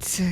Це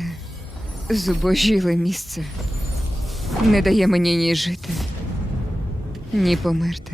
зубожіле місце. Не дає мені ні жити, ні померти.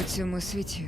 У цьому світі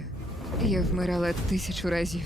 я вмирала тисячу разів.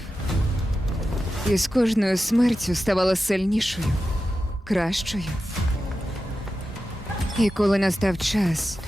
І з кожною смертю ставала сильнішою, кращою. І коли настав час,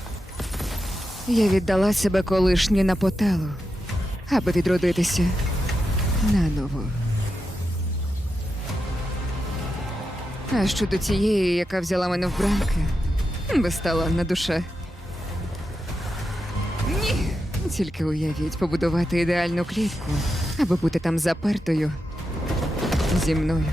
я віддала себе колишню на поталу, аби відродитися наново. А щодо тієї, яка взяла мене в бранки, вистала на душе. Ні. Тільки уявіть побудувати ідеальну клітку, аби бути там запертою зі мною.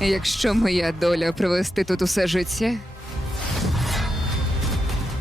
Якщо моя доля провести тут усе життя,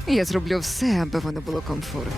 я зроблю все, аби воно було комфортно.